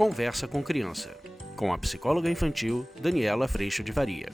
Conversa com Criança, com a psicóloga infantil Daniela Freixo de Varia.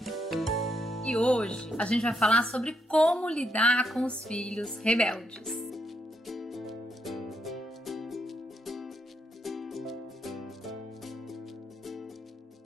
E hoje a gente vai falar sobre como lidar com os filhos rebeldes.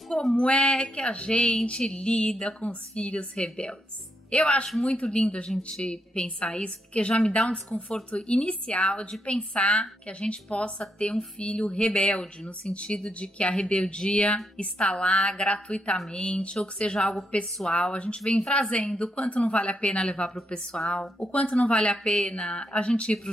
Como é que a gente lida com os filhos rebeldes? Eu acho muito lindo a gente pensar isso, porque já me dá um desconforto inicial de pensar que a gente possa ter um filho rebelde, no sentido de que a rebeldia está lá gratuitamente ou que seja algo pessoal. A gente vem trazendo o quanto não vale a pena levar para o pessoal, o quanto não vale a pena a gente ir para o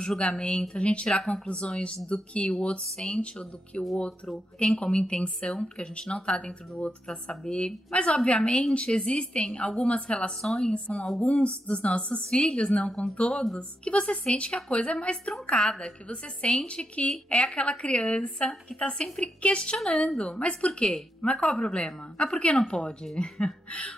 julgamento, a gente tirar conclusões do que o outro sente ou do que o outro tem como intenção, porque a gente não está dentro do outro para saber. Mas, obviamente, existem algumas relações com alguns dos nossos filhos, não com todos, que você sente que a coisa é mais truncada, que você sente que é aquela criança que tá sempre questionando. Mas por quê? Mas qual o problema? Mas por que não pode?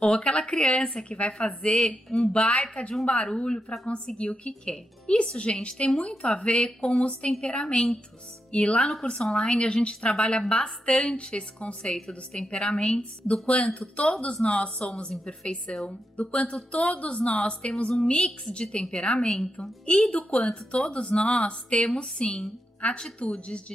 Ou aquela criança que vai fazer um baita de um barulho para conseguir o que quer. Isso, gente, tem muito a ver com os temperamentos. E lá no curso online a gente trabalha bastante esse conceito dos temperamentos, do quanto todos nós somos imperfeição, do quanto todos nós temos um mix de temperamento e do quanto todos nós temos sim atitudes de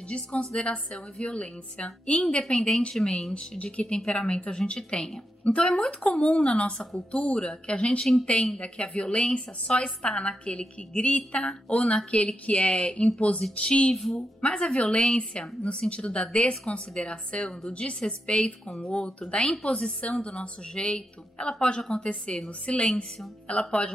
desconsideração e violência, independentemente de que temperamento a gente tenha. Então é muito comum na nossa cultura que a gente entenda que a violência só está naquele que grita ou naquele que é impositivo, mas a violência, no sentido da desconsideração, do desrespeito com o outro, da imposição do nosso jeito, ela pode acontecer no silêncio, ela pode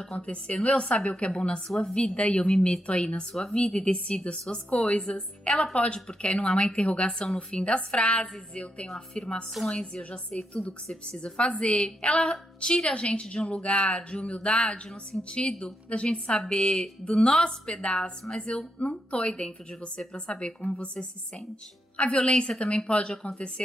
acontecer no eu saber o que é bom na sua vida e eu me meto aí na sua vida e decido as suas coisas. Ela pode porque aí não há uma interrogação no fim das frases, eu tenho afirmações e eu já sei tudo o que você precisa fazer fazer. Ela tira a gente de um lugar de humildade no sentido da gente saber do nosso pedaço, mas eu não tô aí dentro de você para saber como você se sente. A violência também pode acontecer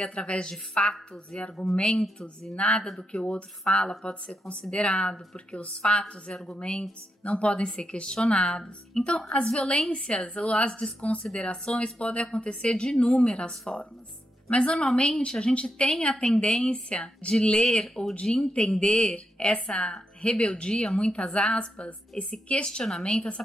através de fatos e argumentos, e nada do que o outro fala pode ser considerado, porque os fatos e argumentos não podem ser questionados. Então, as violências ou as desconsiderações podem acontecer de inúmeras formas. Mas normalmente a gente tem a tendência de ler ou de entender essa rebeldia, muitas aspas, esse questionamento, essa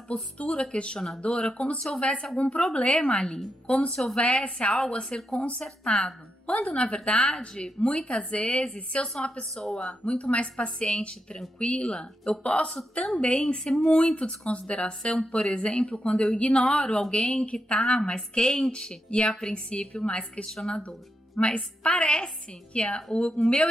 postura questionadora, como se houvesse algum problema ali, como se houvesse algo a ser consertado. Quando na verdade, muitas vezes, se eu sou uma pessoa muito mais paciente e tranquila, eu posso também ser muito desconsideração, por exemplo, quando eu ignoro alguém que está mais quente e a princípio mais questionador mas parece que a, o, o, meu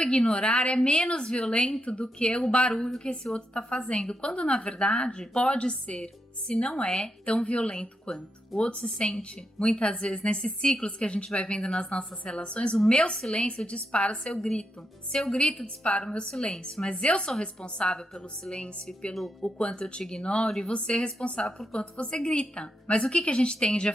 ignorar é menos violento do que o barulho que esse outro está fazendo, quando na verdade pode ser se não é tão violento quanto. O outro se sente, muitas vezes, nesses ciclos que a gente vai vendo nas nossas relações, o meu silêncio dispara seu grito. Seu grito dispara o meu silêncio, mas eu sou responsável pelo silêncio e pelo o quanto eu te ignoro, e você é responsável por quanto você grita. Mas o que, que a gente tende a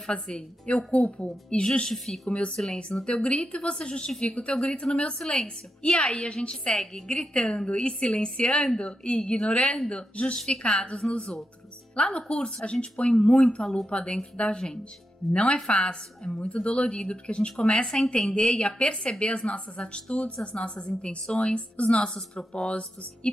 fazer? Eu culpo e justifico o meu silêncio no teu grito, e você justifica o teu grito no meu silêncio. E aí a gente segue gritando e silenciando e ignorando, justificados nos outros. Lá no curso, a gente põe muito a lupa dentro da gente. Não é fácil, é muito dolorido, porque a gente começa a entender e a perceber as nossas atitudes, as nossas intenções, os nossos propósitos e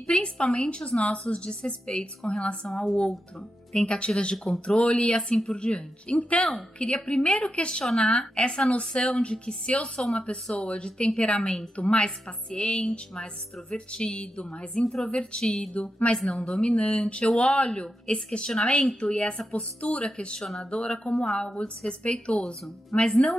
principalmente os nossos desrespeitos com relação ao outro tentativas de controle e assim por diante. Então, queria primeiro questionar essa noção de que se eu sou uma pessoa de temperamento mais paciente, mais extrovertido, mais introvertido, mas não dominante, eu olho esse questionamento e essa postura questionadora como algo desrespeitoso, mas não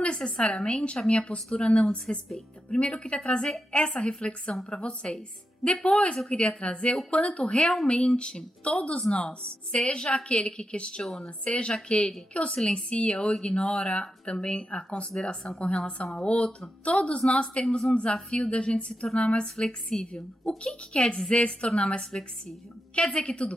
necessariamente a minha postura não desrespeita. Primeiro eu queria trazer essa reflexão para vocês. Depois eu queria trazer o quanto realmente todos nós, seja aquele que questiona, seja aquele que ou silencia ou ignora também a consideração com relação ao outro, todos nós temos um desafio da gente se tornar mais flexível. O que, que quer dizer se tornar mais flexível? Quer dizer que tudo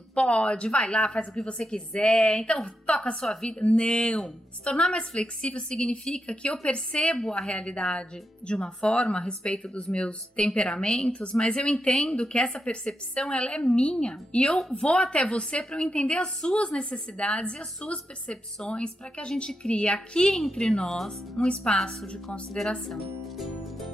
pode, vai lá, faz o que você quiser, então toca a sua vida. Não. Se tornar mais flexível significa que eu percebo a realidade de uma forma a respeito dos meus temperamentos, mas eu entendo que essa percepção ela é minha. E eu vou até você para eu entender as suas necessidades e as suas percepções para que a gente crie aqui entre nós um espaço de consideração.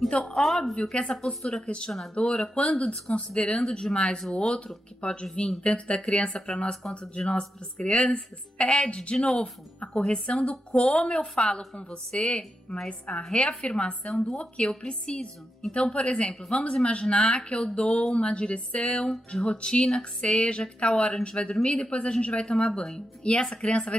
Então, óbvio que essa postura questionadora, quando desconsiderando demais o outro, que pode vir tanto da criança para nós quanto de nós para as crianças, pede de novo a correção do como eu falo com você, mas a reafirmação do o que eu preciso. Então, por exemplo, vamos imaginar que eu dou uma direção de rotina que seja que tal hora a gente vai dormir, depois a gente vai tomar banho. E essa criança vai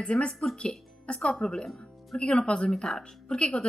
dizer: "Mas por quê? Mas qual o problema?" Por que, eu não posso dormir tarde? Por que, que eu.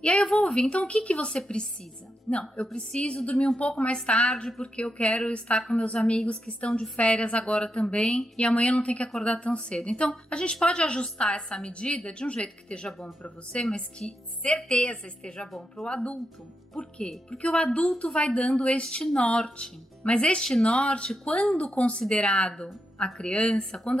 E aí eu vou ouvir. Então, o que, que você precisa? Não, eu preciso dormir um pouco mais tarde porque eu quero estar com meus amigos que estão de férias agora também e amanhã não tem que acordar tão cedo. Então, a gente pode ajustar essa medida de um jeito que esteja bom para você, mas que certeza esteja bom para o adulto. Por quê? Porque o adulto vai dando este norte. Mas este norte, quando considerado a criança, quando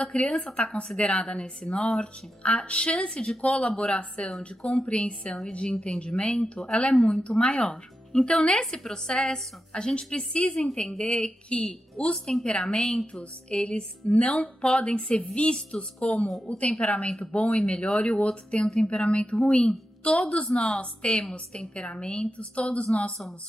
a criança está considerada nesse norte, a chance de colaboração, de compreensão e de entendimento, ela é muito maior. Então, nesse processo, a gente precisa entender que os temperamentos, eles não podem ser vistos como o temperamento bom e melhor e o outro tem um temperamento ruim. Todos nós temos temperamentos, todos nós somos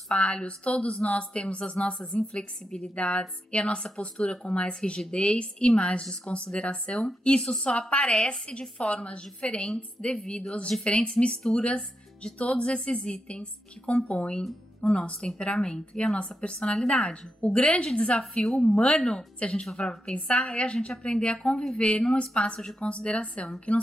falhos, todos nós temos as nossas inflexibilidades e a nossa postura com mais rigidez e mais desconsideração. Isso só aparece de formas diferentes devido às diferentes misturas de todos esses itens que compõem o nosso temperamento e a nossa personalidade. O grande desafio humano, se a gente for para pensar, é a gente aprender a conviver num espaço de consideração, que não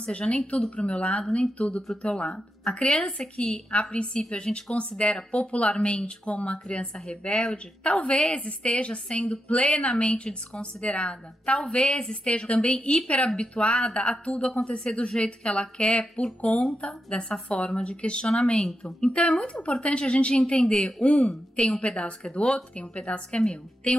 seja nem tudo para o meu lado, nem tudo para o teu lado. A criança que, a princípio, a gente considera popularmente como uma criança rebelde, talvez esteja sendo plenamente desconsiderada. Talvez esteja também hiperhabituada a tudo acontecer do jeito que ela quer por conta dessa forma de questionamento. Então é muito importante a gente entender: um, tem um pedaço que é do outro, tem um pedaço que é meu. Tem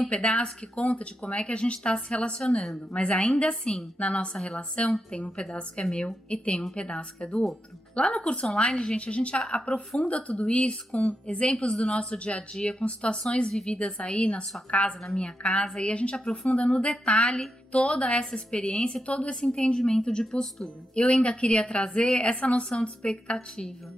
um pedaço que conta de como é que a gente está se relacionando, mas ainda assim, na nossa relação, tem um pedaço que é meu e tem um pedaço que é do outro. Lá no curso online, gente, a gente aprofunda tudo isso com exemplos do nosso dia a dia, com situações vividas aí na sua casa, na minha casa, e a gente aprofunda no detalhe toda essa experiência e todo esse entendimento de postura. Eu ainda queria trazer essa noção de expectativa.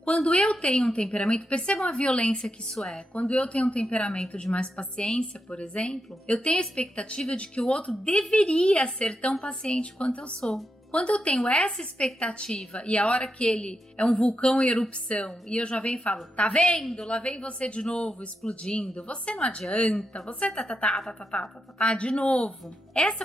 Quando eu tenho um temperamento, percebam a violência que isso é. Quando eu tenho um temperamento de mais paciência, por exemplo, eu tenho a expectativa de que o outro deveria ser tão paciente quanto eu sou. Quando eu tenho essa expectativa e a hora que ele é um vulcão em erupção e eu já venho e falo, tá vendo? Lá vem você de novo explodindo. Você não adianta. Você tá tá tá tá tá tá tá, tá, tá de novo. Essa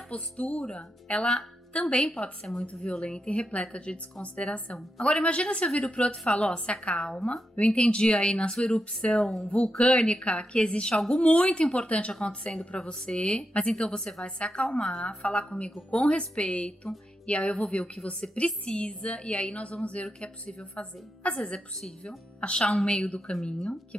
postura, ela também pode ser muito violenta e repleta de desconsideração. Agora imagina se eu viro pro outro e falo, ó, oh, se acalma. Eu entendi aí na sua erupção vulcânica que existe algo muito importante acontecendo para você, mas então você vai se acalmar, falar comigo com respeito e aí eu vou ver o que você precisa e aí nós vamos ver o que é possível fazer. Às vezes é possível achar um meio do caminho que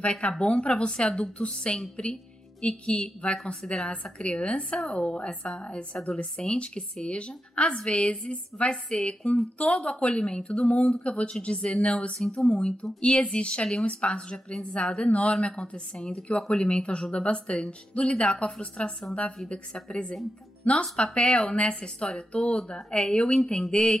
vai estar tá bom para você adulto sempre e que vai considerar essa criança ou essa, esse adolescente que seja, às vezes vai ser com todo o acolhimento do mundo que eu vou te dizer não, eu sinto muito, e existe ali um espaço de aprendizado enorme acontecendo que o acolhimento ajuda bastante do lidar com a frustração da vida que se apresenta. Nosso papel nessa história toda é eu entender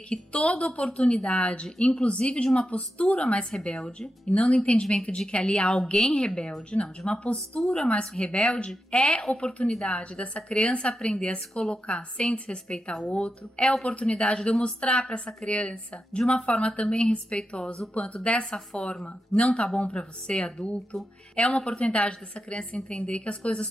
que toda oportunidade, inclusive de uma postura mais rebelde, e não no entendimento de que ali há alguém rebelde, não, de uma postura mais rebelde, é oportunidade dessa criança aprender a se colocar sem desrespeitar o outro, é oportunidade de eu mostrar para essa criança de uma forma também respeitosa o quanto dessa forma não tá bom para você, adulto, é uma oportunidade dessa criança entender que as coisas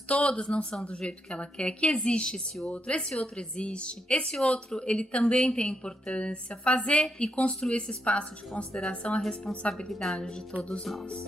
todas não são do jeito que ela quer, que existe esse outro, esse outro existe, esse outro ele também tem importância. Fazer e construir esse espaço de consideração é responsabilidade de todos nós.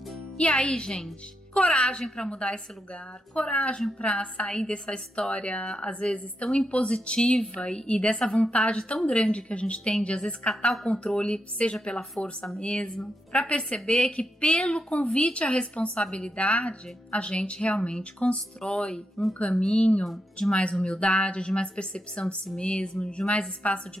E aí, gente? coragem para mudar esse lugar, coragem para sair dessa história, às vezes, tão impositiva e, e, dessa vontade tão grande que a gente tem de, às vezes, catar o controle, seja pela força mesmo, para perceber que, pelo convite à responsabilidade, a gente realmente constrói um caminho de mais humildade, de mais percepção de si mesmo, de mais espaço de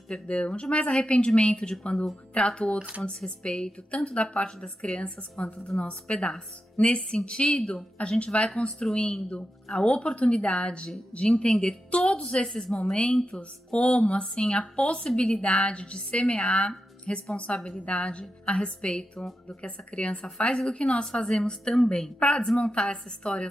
perdão, de mais arrependimento de quando trata o outro com desrespeito, tanto da parte das crianças quanto do nosso pedaço. Nesse sentido, a gente vai construindo a oportunidade de entender todos esses momentos como assim a possibilidade de semear responsabilidade a respeito do que essa criança faz e do que nós fazemos também. Para desmontar essa história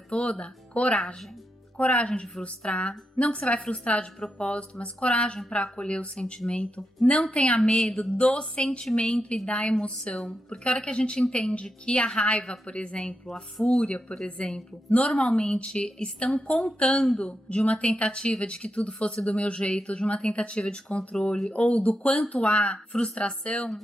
toda, coragem coragem de frustrar. Não que você vai frustrar de propósito, mas coragem para acolher o sentimento. Não tenha medo do sentimento e da emoção. Porque a hora que a gente entende que a raiva, por exemplo, a fúria, por exemplo, normalmente estão contando de uma tentativa de que tudo fosse do meu jeito, de uma tentativa de controle, ou do quanto há frustração,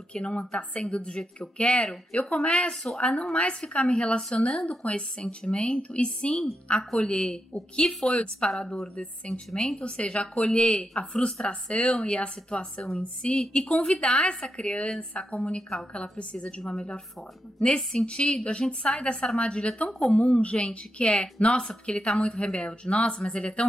porque não está sendo do jeito que eu quero, eu começo a não mais ficar me relacionando com esse sentimento e sim acolher o que foi o disparador desse sentimento, ou seja, acolher a frustração e a situação em si e convidar essa criança a comunicar o que ela precisa de uma melhor forma. Nesse sentido, a gente sai dessa armadilha tão comum, gente, que é, nossa, porque ele tá muito rebelde, nossa, mas ele é tão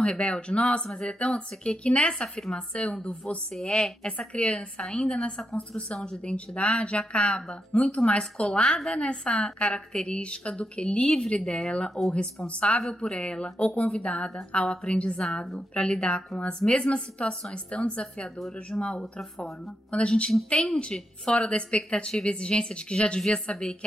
rebelde, nossa, mas ele é tão não sei o que, que nessa afirmação do você é, essa criança ainda nessa construção de identidade acaba muito mais colada nessa característica do que livre dela ou responsável por ela ou convidada ao aprendizado para lidar com as mesmas situações tão desafiadoras de uma outra forma. Quando a gente entende fora da expectativa e exigência de que já devia saber que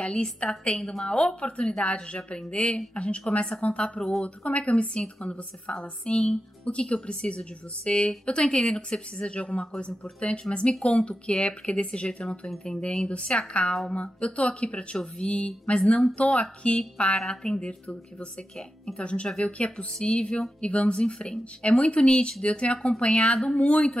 ali está tendo uma oportunidade de aprender, a gente começa a contar para o outro como é que eu me sinto quando você fala assim, o que, que eu preciso de você. Eu tô entendendo que você precisa de alguma coisa importante, mas me conta o que é, porque desse jeito eu não tô entendendo. Se acalma. Eu tô aqui para te ouvir, mas não tô aqui para atender tudo que você quer. Então a gente vai ver o que é possível e vamos em frente. É muito nítido, eu tenho acompanhado muito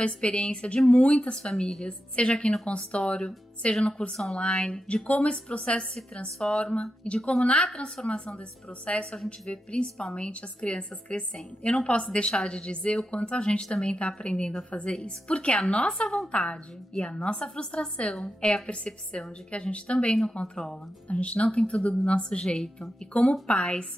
a experiência de muitas famílias, seja aqui no consultório, seja no curso online, de como esse processo se transforma e de como na transformação desse processo a gente vê principalmente as crianças crescendo. Eu não posso deixar de dizer o quanto a gente também está aprendendo a fazer isso, porque a nossa vontade e a nossa frustração é a percepção de que a gente também não controla, a gente não tem tudo do nosso jeito e como pais,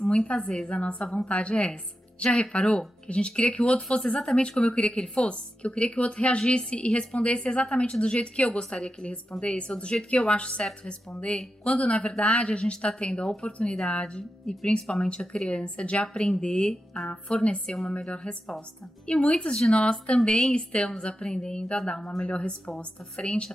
muitas vezes a nossa vontade é essa já reparou? Que a gente queria que o outro fosse exatamente como eu queria que ele fosse? Que eu queria que o outro reagisse e respondesse exatamente do jeito que eu gostaria que ele respondesse, ou do jeito que eu acho certo responder? Quando na verdade a gente está tendo a oportunidade, e principalmente a criança, de aprender a fornecer uma melhor resposta. E muitos de nós também estamos aprendendo a dar uma melhor resposta frente a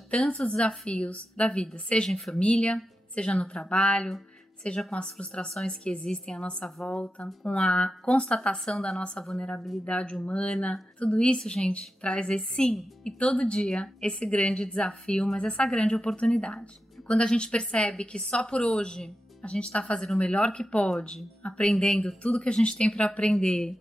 tantos desafios da vida, seja em família, seja no trabalho seja com as frustrações que existem à nossa volta, com a constatação da nossa vulnerabilidade humana. Tudo isso, gente, traz esse sim e todo dia esse grande desafio, mas essa grande oportunidade. Quando a gente percebe que só por hoje a gente está fazendo o melhor que pode, aprendendo tudo que a gente tem para aprender,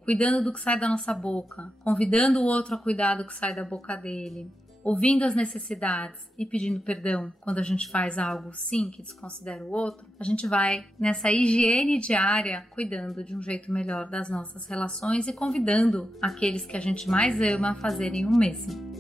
cuidando do que sai da nossa boca, convidando o outro a cuidar do que sai da boca dele, ouvindo as necessidades e pedindo perdão quando a gente faz algo sim que desconsidera o outro, a gente vai nessa higiene diária cuidando de um jeito melhor das nossas relações e convidando aqueles que a gente mais ama a fazerem o mesmo.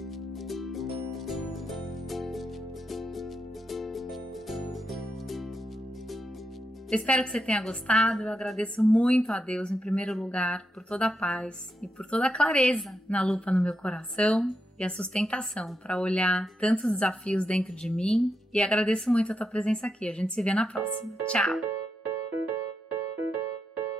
Espero que você tenha gostado. Eu agradeço muito a Deus, em primeiro lugar, por toda a paz e por toda a clareza na lupa no meu coração e a sustentação para olhar tantos desafios dentro de mim. E agradeço muito a tua presença aqui. A gente se vê na próxima. Tchau!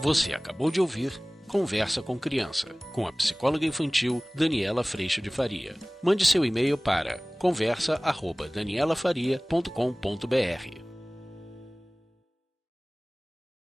Você acabou de ouvir Conversa com Criança, com a psicóloga infantil Daniela Freixo de Faria. Mande seu e-mail para conversa@danielafaria.com.br.